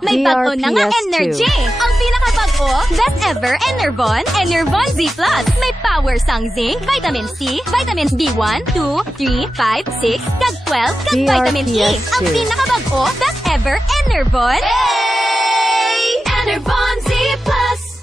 May bago na nga energy! Ang pinakabago, best ever Enervon, Enervon Z+. May power sang zinc, vitamin C, vitamin B1, 2, 3, 5, 6, kag 12, kag vitamin E. Ang pinakabago, best ever Enervon. Hey! Enervon Z+.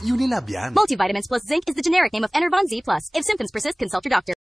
Unilab yan. Multivitamins plus zinc is the generic name of Enervon Z+. If symptoms persist, consult your doctor.